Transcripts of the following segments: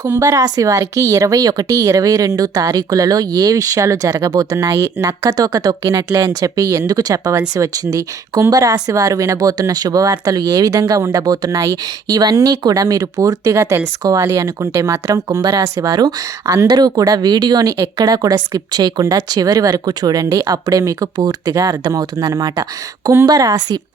కుంభరాశి వారికి ఇరవై ఒకటి ఇరవై రెండు తారీఖులలో ఏ విషయాలు జరగబోతున్నాయి? నక్కతోక తొక్కినట్లే అని చెప్పి ఎందుకు చెప్పవలసి వచ్చింది? కుంభరాశి వారు వినబోతున్న శుభవార్తలు ఏ విధంగా ఉండబోతున్నాయి? ఇవన్నీ కూడా మీరు పూర్తిగా తెలుసుకోవాలి అనుకుంటే మాత్రం కుంభరాశి వారు అందరూ కూడా వీడియోని ఎక్కడా కూడా స్కిప్ చేయకుండా చివరి వరకు చూడండి. అప్పుడే మీకు పూర్తిగా అర్థమవుతుందన్నమాట. కుంభరాశి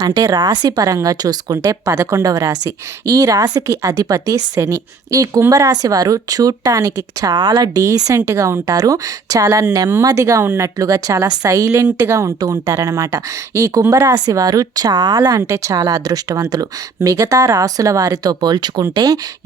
అంటే రాశి పరంగా చూసుకుంటే పదకొండవ రాశి. ఈ రాశికి అధిపతి శని. ఈ కుంభరాశి వారు చూడటానికి చాలా డీసెంట్గా ఉంటారు చాలా నెమ్మదిగా ఉన్నట్లుగా చాలా సైలెంట్గా ఉంటూ ఉంటారనమాట ఈ కుంభరాశి వారు చాలా అంటే చాలా అదృష్టవంతులు. మిగతా రాసుల వారితో పోల్చుకుంటే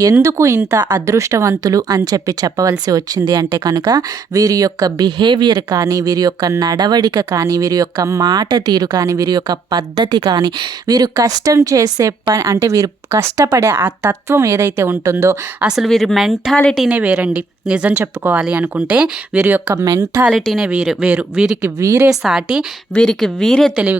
ఎందుకు ఇంత అదృష్టవంతులు అని చెప్పి చెప్పవలసి వచ్చింది అంటే కనుక వీరి యొక్క బిహేవియర్ కానీ వీరి యొక్క నడవడిక కానీ వీరి యొక్క మాట తీరు కానీ వీరి యొక్క పద్ధతి కానీ వీరు కష్టం చేసే పని అంటే వీరు కష్టపడే ఆ తత్వం ఏదైతే ఉంటుందో అసలు వీరి మెంటాలిటీనే వేరండి. నిజం చెప్పుకోవాలి అనుకుంటే వీరి యొక్క మెంటాలిటీనే వీరు వేరు వీరికి వీరే సాటి వీరికి వీరే తెలివి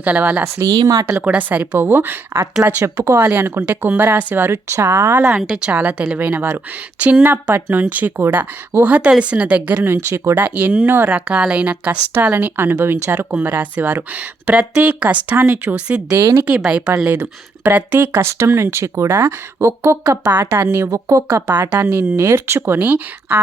కలవాలి అసలు ఈ మాటలు కూడా సరిపోవు. అట్లా చెప్పుకోవాలి అనుకుంటే కుంభరాశి వారు చాలా అంటే చాలా తెలివైన వారు. చిన్నప్పటి నుంచి కూడా ఊహ తెలిసిన దగ్గర నుంచి కూడా ఎన్నో రకాలైన కష్టాలని అనుభవించారు కుంభరాశి వారు. ప్రతి కష్టాన్ని చూసి దేనికి భయపడలేదు. ప్రతి కష్టం నుంచి కూడా ఒక్కొక్క పాఠాన్ని ఒక్కొక్క పాఠాన్ని నేర్చుకొని ఆ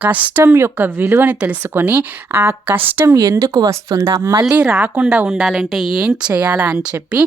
కష్టం యొక్క విలువని తెలుసుకొని ఆ కష్టం ఎందుకు వస్తుందా మళ్ళీ రాకుండా ఉండాలంటే ఏం చేయాలా అని చెప్పి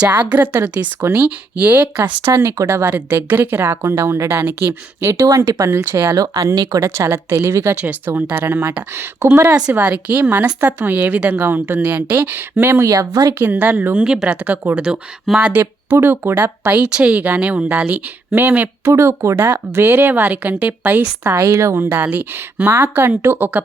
జాగ్రత్తలు తీసుకొని ఏ కష్టాన్ని కూడా వారి దగ్గరికి రాకుండా ఉండడానికి ఎటువంటి పనులు చేయాలో అన్నీ కూడా చాలా తెలివిగా చేస్తూ ఉంటారనమాట కుంభరాశి వారికి మనస్తత్వం ఏ విధంగా ఉంటుంది అంటే మేము ఎవ్వరి కింద లొంగి బ్రతకకూడదు. మాది ఎప్పుడూ కూడా పై చేయిగానే ఉండాలి. మేమెప్పుడూ కూడా వేరే వారికంటే పై స్థాయిలో ఉండాలి. మాకంటూ ఒక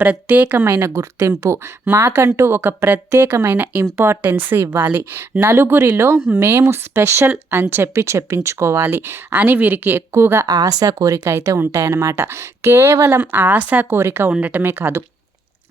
ప్రత్యేకమైన గుర్తింపు మాకంటూ ఒక ప్రత్యేకమైన ఇంపార్టెన్స్ ఇవ్వాలి. నలుగురిలో మేము స్పెషల్ అని చెప్పి చెప్పించుకోవాలి అని వీరికి ఎక్కువగా ఆశ కోరిక అయితే ఉంటాయన్నమాట. కేవలం ఆశ కోరిక ఉండటమే కాదు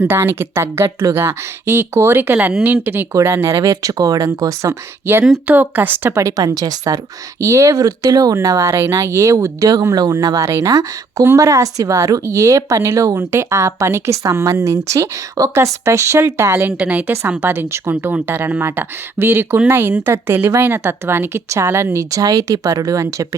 దానికి తగ్గట్లుగా ఈ కోరికలన్నింటినీ కూడా నెరవేర్చుకోవడం కోసం ఎంతో కష్టపడి పనిచేస్తారు. ఏ వృత్తిలో ఉన్నవారైనా ఏ ఉద్యోగంలో ఉన్నవారైనా కుంభరాశి వారు ఏ పనిలో ఉంటే ఆ పనికి సంబంధించి ఒక స్పెషల్ టాలెంట్ని అయితే సంపాదించుకుంటూ ఉంటారనమాట వీరికున్న ఇంత తెలివైన తత్వానికి చాలా నిజాయితీ పరులు అని చెప్పి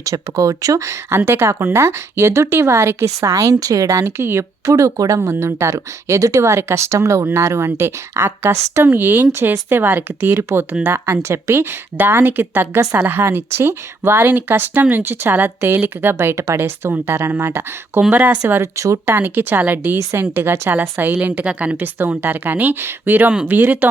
చెప్పుకోవచ్చు. అంతేకాకుండా ఎదుటి వారికి సాయం చేయడానికి ఎప్పుడు కూడా ముందుంటారు. ఎదుటి వారి కష్టంలో ఉన్నారు అంటే ఆ కష్టం ఏం చేస్తే వారికి తీరిపోతుందా అని చెప్పి దానికి తగ్గ సలహానిచ్చి వారిని కష్టం నుంచి చాలా తేలికగా బయటపడేస్తూ ఉంటారనమాట కుంభరాశి వారు చూడటానికి చాలా డీసెంట్గా చాలా సైలెంట్గా కనిపిస్తూ ఉంటారు. కానీ వీరు వీరితో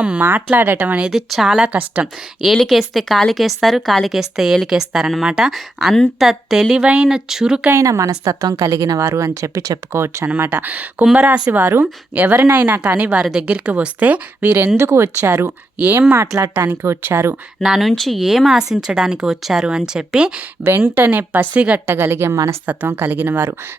మాట్లాడటం అనేది చాలా కష్టం. ఏలికేస్తే కాలికేస్తారు కాలికేస్తే ఏలికేస్తారనమాట అంత తెలివైన చురుకైన మనస్తత్వం కలిగిన వారు అని చెప్పి చెప్పుకోవచ్చు అనమాట కుంభరాశి వారు ఎవరినైనా కానీ వారి దగ్గరికి వస్తే వీరెందుకు వచ్చారు? ఏం మాట్లాడటానికి వచ్చారు? నా నుంచి ఏం ఆశించడానికి వచ్చారు? అని చెప్పి వెంటనే పసిగట్టగలిగే మనస్తత్వం కలిగిన వారు.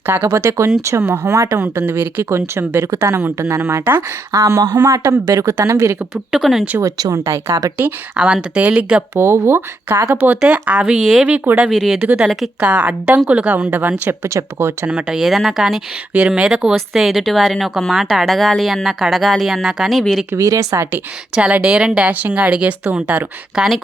కాకపోతే కొంచెం మొహమాటం ఉంటుంది వీరికి కొంచెం బెరుకుతనం ఉంటుందన్నమాట. ఆ మొహమాటం బెరుకుతనం వీరికి పుట్టుక నుంచి వచ్చి ఉంటాయి. కాబట్టి అవంత తేలిగ్గా పోవు. కాకపోతే అవి ఏవి కూడా వీరి ఎదుగుదలకి కా అడ్డంకులుగా ఉండవని చెప్పు చెప్పుకోవచ్చు అనమాట ఏదన్నా కానీ వీరి మీదకు వస్తే ఎదుటివారిని ఒక మాట అడగాలి అన్నా కడగాలి అన్నా కానీ వీరికి వీరే సాటి. చాలా డేర్ అండ్ డాషింగ్గా అడిగేస్తూ ఉంటారు. కానీ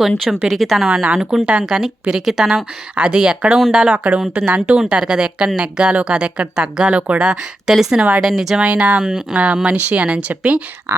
కొంచెం పిరికితనం అని అనుకుంటాం కానీ పిరికితనం అది ఎక్కడ ఉండాలో అక్కడ ఉంటుంది అంటూ ఉంటారు కదా. ఎక్కడ నెగ్గాలో కాదు ఎక్కడ తగ్గాలో కూడా తెలిసిన వాడే నిజమైన మనిషి అని చెప్పి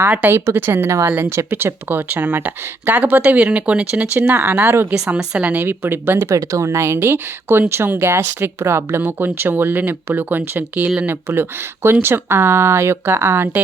ఆ టైప్కి చెందిన వాళ్ళని చెప్పి చెప్పుకోవచ్చు అనమాట కాకపోతే వీరిని కొన్ని చిన్న చిన్న అనారోగ్య సమస్యలు అనేవి ఇప్పుడు ఇబ్బంది పెడుతూ ఉన్నాయండి. కొంచెం గ్యాస్ట్రిక్ ప్రాబ్లము కొంచెం ఒళ్ళు నొప్పులు కొంచెం కీళ్ళ నొప్పులు కొంచెం ఆ యొక్క అంటే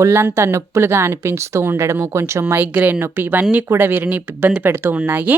ఒళ్ళంతా నొప్పులుగా అనిపించుతూ ఉండడము కొంచెం మైగ్రేన్ నొప్పి ఇవన్నీ కూడా వీరిని ఇబ్బంది పెడుతూ ఉన్నాయి.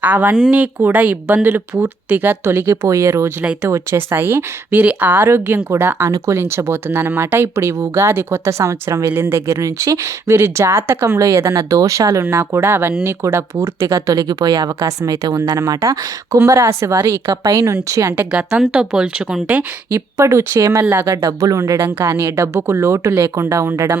అవన్నీ కూడా ఇబ్బందులు పూర్తిగా తొలగిపోయే రోజులైతే వచ్చేసాయి వీరి ఆరోగ్యం కూడా అనుకూలించబోతుందన్నమాట. ఇప్పుడు ఈ ఉగాది కొత్త సంవత్సరం వెళ్ళిన దగ్గర నుంచి వీరి జాతకంలో ఏదైనా దోషాలు ఉన్నా కూడా అవన్నీ కూడా పూర్తిగా తొలగిపోయే అవకాశం అయితే ఉందన్నమాట. కుంభరాశి వారు ఇకపై నుంచి అంటే గతంతో పోల్చుకుంటే ఇప్పుడు చేమల్లాగా డబ్బులు డబ్బులు ఉండడం కానీ డబ్బుకు లోటు లేకుండా ఉండడం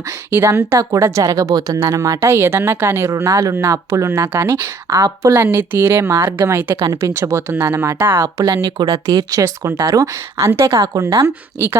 ఇదంతా కూడా జరగబోతుందన్నమాట. ఏదన్నా కానీ రుణాలున్న అప్పులున్నా కానీ ఆ అప్పులన్నీ తీరే మార్గం అయితే కనిపించబోతుందన్నమాట. ఆ అప్పులన్నీ కూడా తీర్చేసుకుంటారు. అంతేకాకుండా ఇక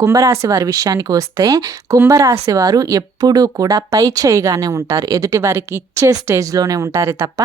కుంభరాశి వారి విషయానికి వస్తే కుంభరాశి వారు ఎప్పుడూ కూడా పై చేయిగానే ఉంటారు. ఎదుటి వారికి ఇచ్చే స్టేజ్లోనే ఉంటారు తప్ప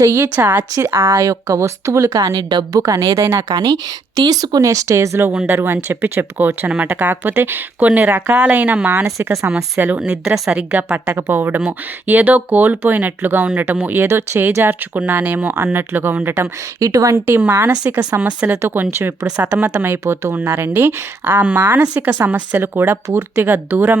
చెయ్యి చాచి ఆ యొక్క వస్తువులు కానీ డబ్బు కానీ ఏదైనా కానీ తీసుకునే స్టేజ్లో ఉండరు అని చెప్పి చెప్పుకోవచ్చు అనమాట కాకపోతే కొన్ని రకాలైన మానసిక సమస్యలు నిద్ర సరిగ్గా పట్టకపోవడము ఏదో కోల్పోయినట్లుగా ఉండటము ఏదో చేజార్చుకున్నానేమో అన్నట్లుగా ఉండటం ఇటువంటి మానసిక సమస్యలతో కొంచెం ఇప్పుడు సతమతమైపోతూ ఉన్నారండి. ఆ మానసిక సమస్యలు కూడా పూర్తిగా దూరం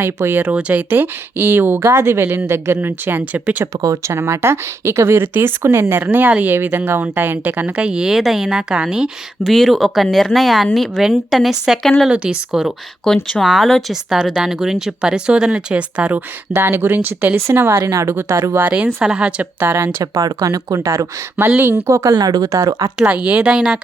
అయిపోయే రోజైతే ఈ ఉగాది వెళ్ళిన దగ్గర నుంచి అని చెప్పి చెప్పుకోవచ్చు అనమాట ఇక వీరు తీసుకునే నిర్ణయాలు ఏ విధంగా ఉంటాయంటే కనుక ఏదైనా కానీ వీరు ఒక నిర్ణయాన్ని వెంటనే సెకండ్లలో తీసుకోరు. కొంచెం ఆలోచిస్తారు దాని గురించి పరిశోధనలు చేస్తారు దాని గురించి తెలిసిన వారిని అడుగుతారు వారేం సలహా చెప్తారా అని చెప్పాడు కనుక్కుంటారు. మళ్ళీ ఇంకొకరిని అడుగుతారు అట్లా ఏదైనా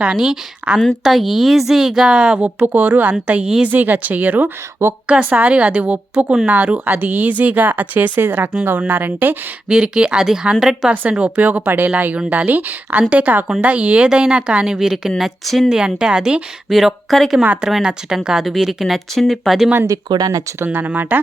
కానీ అంత ఈజీగా ఒప్పుకోరు అంత ఈజీగా చెయ్యరు. ఒక్కసారి అది ఒప్పుకున్నారు అది ఈజీగా చేసే రకంగా ఉన్నారంటే వీరికి అది హండ్రెడ్ పర్సెంట్ ఉపయోగపడేలా అయి ఉండాలి. అంతేకాకుండా ఏదైనా కానీ వీరికి నచ్చింది అంటే అది వీరొక్కరికి మాత్రమే నచ్చటం కాదు వీరికి నచ్చింది పది మందికి కూడా నచ్చుతుందనమాట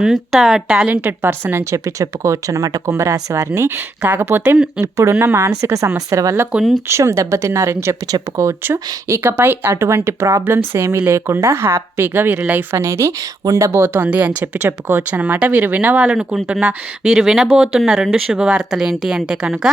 అంత టాలెంటెడ్ పర్సన్ అని చెప్పి చెప్పుకోవచ్చు అనమాట కుంభరాశి వారిని. కాకపోతే ఇప్పుడున్న మానసిక సమస్యల వల్ల కొంచెం దెబ్బతిన్నారని చెప్పి చెప్పుకోవచ్చు. ఇకపై అటువంటి ప్రాబ్లమ్స్ ఏమీ లేకుండా హ్యాపీగా వీరి లైఫ్ అనేది ఉండబోతోంది అని చెప్పి చెప్పుకోవచ్చు అనమాట వీరు వినవాలనుకుంటున్న వీరు వినబోతున్న రెండు శుభవార్తలు ఏంటి అంటే కనుక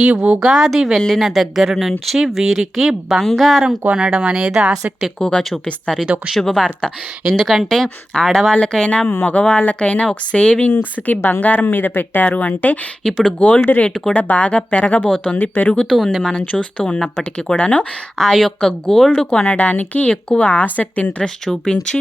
ఈ ఉగాది వెళ్ళిన దగ్గర నుంచి వీరికి బంగారం కొనడం అనేది ఆసక్తి ఎక్కువగా చూపిస్తారు. ఇది ఒక శుభవార్త. ఎందుకంటే ఆడవాళ్ళకైనా మగవాళ్ళకైనా ఒక సేవింగ్స్కి బంగారం మీద పెట్టారు అంటే ఇప్పుడు గోల్డ్ రేటు కూడా బాగా పెరగబోతుంది పెరుగుతూ ఉంది మనం చూస్తూ ఉన్నప్పటికీ కూడాను. ఆ యొక్క గోల్డ్ కొనడానికి ఎక్కువ ఆసక్తి ఇంట్రెస్ట్ చూపించి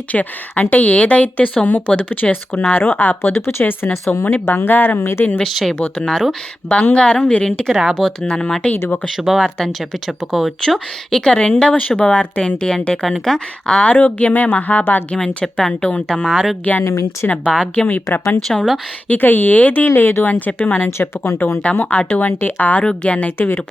అంటే ఏదైతే సొమ్ము పొదుపు చేసుకున్నారో ఆ పొదుపు చేసిన సొమ్ముని బంగారం మీద ఇన్వెస్ట్ చేయబోతున్నారు. బంగారం వీరింటికి రాబోతుందన్నమాట. ఇది ఒక శుభవార్త అని చెప్పి చెప్పుకోవచ్చు. ఇక రెండవ శుభవార్త ఏంటి అంటే కనుక ఆరోగ్యమే మహా మహాభాగ్యం అని చెప్పి అంటూ ఉంటాం. ఆరోగ్యాన్ని మించిన భాగ్యం ఈ ప్రపంచంలో ఇక ఏదీ లేదు అని చెప్పి మనం చెప్పుకుంటూ ఉంటాము. అటువంటి ఆరోగ్యాన్ని అయితే వీరు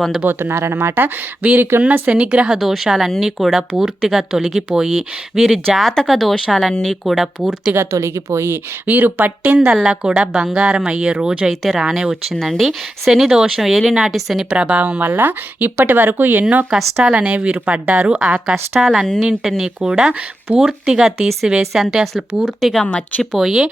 పొందబోతున్నారనమాట వీరికి ఉన్న శనిగ్రహ దోషాలన్నీ కూడా పూర్తిగా తొలగిపోయి వీరి జాతక దోషాలన్నీ కూడా పూర్తిగా తొలగిపోయి వీరు పట్టిందల్లా కూడా బంగారం అయ్యే రోజు అయితే రానే వచ్చిందండి. శని దోషం ఏలినాటి శని ప్రభావం వల్ల ఇప్పటి వరకు ఎన్నో కష్టాలు వీరు పడ్డారు. ఆ కష్టాలన్నింటినీ కూడా పూర్తిగా తీసివేసి అంటే అసలు పూర్తిగా మర్చిపోయి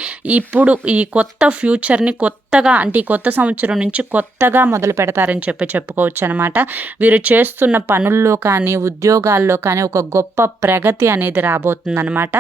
ఇప్పుడు ఈ కొత్త ఫ్యూచర్ని కొత్త కొత్తగా అంటే ఈ కొత్త సంవత్సరం నుంచి కొత్తగా మొదలు పెడతారని చెప్పి చెప్పుకోవచ్చు అనమాట వీరు చేస్తున్న పనుల్లో కానీ ఉద్యోగాల్లో కానీ ఒక గొప్ప ప్రగతి అనేది రాబోతుందనమాట.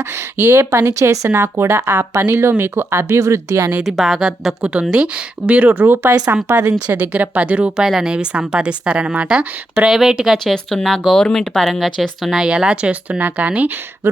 ఏ పని చేసినా కూడా ఆ పనిలో మీకు అభివృద్ధి అనేది బాగా దక్కుతుంది. మీరు రూపాయి సంపాదించే దగ్గర పది రూపాయలు అనేవి సంపాదిస్తారనమాట. ప్రైవేట్గా చేస్తున్నా గవర్నమెంట్ పరంగా చేస్తున్నా ఎలా చేస్తున్నా కానీ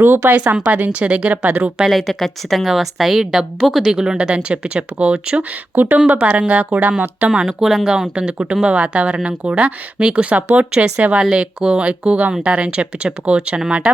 రూపాయి సంపాదించే దగ్గర పది రూపాయలు అయితే ఖచ్చితంగా వస్తాయి. డబ్బుకు దిగులుండదని చెప్పి చెప్పుకోవచ్చు. కుటుంబ పరంగా కూడా మొత్తం అనుకూలంగా ఉంటుంది. కుటుంబ వాతావరణం కూడా మీకు సపోర్ట్ చేసే వాళ్ళే ఎక్కువ ఎక్కువగా ఉంటారని చెప్పి చెప్పుకోవచ్చు అనమాట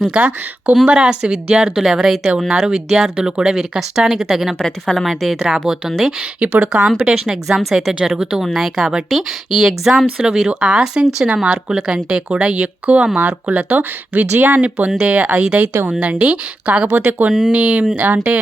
ఇంకా కుంభరాశి విద్యార్థులు ఎవరైతే ఉన్నారో విద్యార్థులు కూడా వీరి కష్టానికి తగిన ప్రతిఫలం అనేది రాబోతుంది. ఇప్పుడు కాంపిటీషన్ ఎగ్జామ్స్ అయితే జరుగుతూ ఉన్నాయి కాబట్టి ఈ ఎగ్జామ్స్లో వీరు ఆశించిన మార్కుల కంటే కూడా ఎక్కువ మార్కులతో విజయాన్ని పొందే ఇదైతే ఉందండి. కాకపోతే కొన్ని అంటే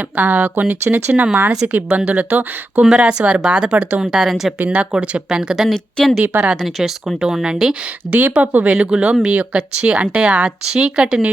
కొన్ని చిన్న చిన్న మానసిక ఇబ్బందులతో కుంభరాశి వారు బాధపడుతూ ఉంటారని చెప్పి ఇందాక కూడా చెప్పాను కదా నిత్యం దీపారాధన చేసుకుంటూ ఉండండి. దీపపు వెలుగులో మీ యొక్క చీ అంటే ఆ చీకటిని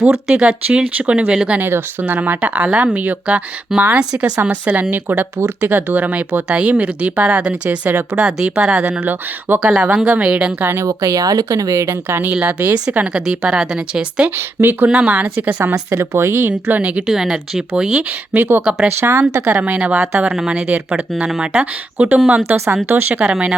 పూర్తిగా చీల్చుకొని వెలుగు అనేది వస్తుందన్నమాట. అలా మీ యొక్క మానసిక సమస్యలన్నీ కూడా పూర్తిగా దూరం అయిపోతాయి మీరు దీపారాధన చేసేటప్పుడు ఆ దీపారాధనలో ఒక లవంగం వేయడం కానీ ఒక యాలుకను వేయడం కానీ ఇలా వేసి కనుక దీపారాధన చేస్తే మీకున్న మానసిక సమస్యలు పోయి ఇంట్లో నెగిటివ్ ఎనర్జీ పోయి మీకు ఒక ప్రశాంతకరమైన వాతావరణం అనేది ఏర్పడుతుందన్నమాట. కుటుంబంతో సంతోషకరమైన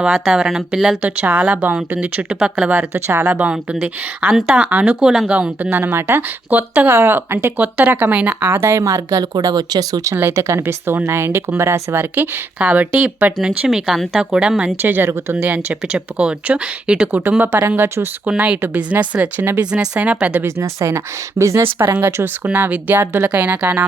వాతావరణం పిల్లలతో చాలా బాగుంటుంది చుట్టుపక్కల వారితో చాలా బాగుంటుంది. అంతా అనుకూలంగా ఉంటుందన్నమాట. అనమాట. కొత్తగా అంటే కొత్త రకమైన ఆదాయ మార్గాలు కూడా వచ్చే సూచనలు అయితే కనిపిస్తూ ఉన్నాయండి కుంభరాశి వారికి. కాబట్టి ఇప్పటి నుంచి మీకు అంతా కూడా మంచే జరుగుతుంది అని చెప్పి చెప్పుకోవచ్చు. ఇటు కుటుంబ పరంగా చూసుకున్నా ఇటు బిజినెస్ చిన్న బిజినెస్ అయినా పెద్ద బిజినెస్ అయినా. బిజినెస్ పరంగా చూసుకున్న విద్యార్థులకైనా కానీ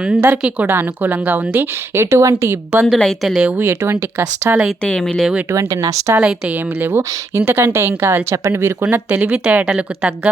అందరికీ కూడా అనుకూలంగా ఉంది. ఎటువంటి ఇబ్బందులు అయితే లేవు ఎటువంటి కష్టాలు అయితే ఏమీ లేవు ఎటువంటి నష్టాలు అయితే ఏమీ లేవు. ఇంతకంటే ఏం కావాలి చెప్పండి వీరికున్న తెలివితేటలకు తగ్గ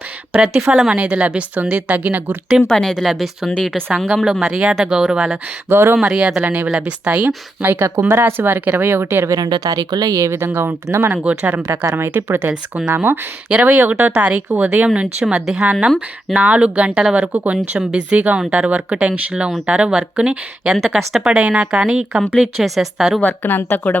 ప్రతిఫలం అనేది లభిస్తుంది. తగిన గుర్తింపు అనేది లభిస్తుంది. ఇటు సంఘంలో మర్యాద గౌరవాల గౌరవ మర్యాదలు అనేవి లభిస్తాయి. ఇక కుంభరాశి వారికి ఇరవై ఒకటి ఇరవై రెండో తారీఖుల్లో ఏ విధంగా ఉంటుందో మనం గోచారం ప్రకారం అయితే ఇప్పుడు తెలుసుకుందాము. ఇరవై ఒకటో తారీఖు ఉదయం నుంచి మధ్యాహ్నం నాలుగు గంటల వరకు కొంచెం బిజీగా ఉంటారు. వర్క్ టెన్షన్లో ఉంటారు. వర్క్ని ఎంత కష్టపడైనా కానీ కంప్లీట్ చేసేస్తారు. వర్క్ని అంతా కూడా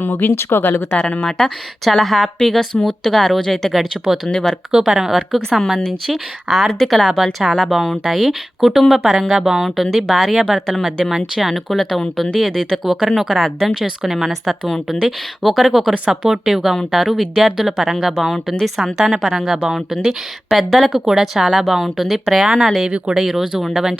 ముగించుకోగలుగుతారనమాట చాలా హ్యాపీగా స్మూత్గా ఆ రోజు అయితే గడిచిపోతుంది. వర్క్ పర వర్క్కు సంబంధించి ఆర్థిక లాభాలు చాలా బాగుంటాయి. కుటుంబ పరంగా బాగుంటుంది. భార్యాభర్తల మధ్య మంచి అనుకూలత ఉంటుంది. ఏదైతే ఒకరినొకరు అర్థం చేసుకునే మనస్తత్వం ఉంటుంది. ఒకరికొకరు సపోర్టివ్గా ఉంటారు. విద్యార్థుల పరంగా బాగుంటుంది. సంతాన పరంగా బాగుంటుంది. పెద్దలకు కూడా చాలా బాగుంటుంది. ప్రయాణాలు ఏవి కూడా ఈరోజు ఉండవని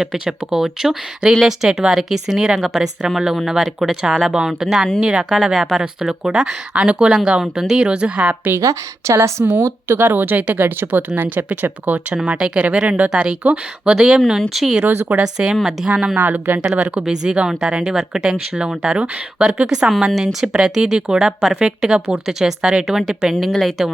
చెప్పి చెప్పుకోవచ్చు. రియల్ ఎస్టేట్ వారికి సినీ రంగ పరిశ్రమల్లో ఉన్న వారికి కూడా చాలా బాగుంటుంది. అన్ని రకాల వ్యాపారస్తులకు కూడా అనుకూలంగా ఉంటుంది. ఈరోజు హ్యాపీగా చాలా స్మూత్గా రోజైతే గడిచిపోతుందని చెప్పి చెప్పుకోవచ్చు అనమాట ఇక ఇరవై రెండో తారీఖు. ఉదయం నుంచి ఈరోజు కూడా సేమ్ మధ్యాహ్నం నాలుగు గంటల వరకు బిజీగా ఉంటారండి. వర్క్ టెన్షన్లో ఉంటారు. వర్క్కి సంబంధించి ప్రతిదీ కూడా పర్ఫెక్ట్గా పూర్తి చేస్తారు. ఎటువంటి పెండింగ్లు అయితే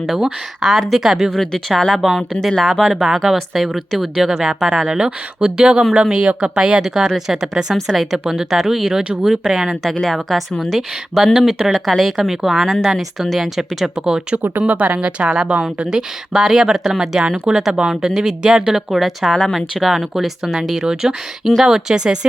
ఉండవు. ఆర్థిక అభివృద్ధి చాలా బాగుంటుంది. లాభాలు బాగా వస్తాయి వృత్తి ఉద్యోగ వ్యాపారాలలో. ఉద్యోగంలో మీ యొక్క పై అధికారుల చేత ప్రశంసలు అయితే పొందుతారు. ఈరోజు ఊరి ప్రయాణం తగిలే అవకాశం ఉంది. బంధుమిత్రుల కలయిక మీకు ఆనందాన్ని ఇస్తుంది అని చెప్పి చెప్పుకోవచ్చు. కుటుంబ పరంగా చాలా బాగుంటుంది. భార్యాభర్తల మధ్య అనుకూలత బాగుంటుంది. విద్యార్థులకు కూడా చాలా మంచిగా అనుకూలిస్తుందండి ఈరోజు. ఇంకా వచ్చేసేసి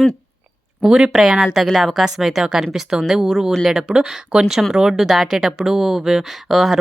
ఊరి ప్రయాణాలు తగిలే అవకాశం అయితే కనిపిస్తుంది. ఊరు వెళ్ళేటప్పుడు కొంచెం రోడ్డు దాటేటప్పుడు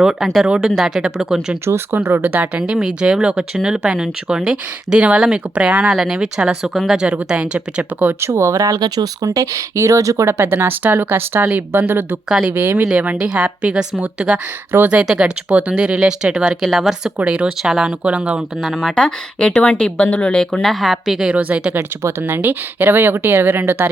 రోడ్ అంటే రోడ్డును దాటేటప్పుడు కొంచెం చూసుకొని రోడ్డు దాటండి. మీ జేబులో ఒక చిన్నుల పైన ఉంచుకోండి. దీనివల్ల మీకు ప్రయాణాలు అనేవి చాలా సుఖంగా జరుగుతాయని చెప్పి చెప్పుకోవచ్చు. ఓవరాల్గా చూసుకుంటే ఈరోజు కూడా పెద్ద నష్టాలు కష్టాలు ఇబ్బందులు దుఃఖాలు ఇవేమీ లేవండి. హ్యాపీగా స్మూత్గా రోజైతే గడిచిపోతుంది. రియల్ ఎస్టేట్ వారికి లవర్స్ కూడా ఈరోజు చాలా అనుకూలంగా ఉంటుందన్నమాట. ఎటువంటి ఇబ్బందులు లేకుండా హ్యాపీగా ఈరోజు అయితే గడిచిపోతుందండి. ఇరవై ఒకటి ఇరవై రెండో తారీఖు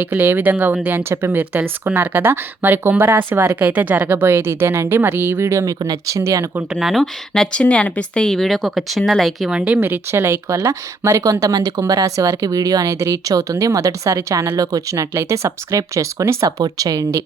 తారీఖులు ఏ విధంగా ఉంది అని చెప్పి మీరు తెలుసుకున్నారు కదా. మరి కుంభరాశి వారికి అయితే జరగబోయేది ఇదేనండి. మరి ఈ వీడియో మీకు నచ్చింది అనుకుంటున్నాను. నచ్చింది అనిపిస్తే ఈ వీడియోకి ఒక చిన్న లైక్ ఇవ్వండి. మీరు ఇచ్చే లైక్ వల్ల మరి కొంతమంది కుంభరాశి వారికి వీడియో అనేది రీచ్ అవుతుంది. మొదటిసారి ఛానల్లోకి వచ్చినట్లయితే సబ్స్క్రైబ్ చేసుకొని సపోర్ట్ చేయండి.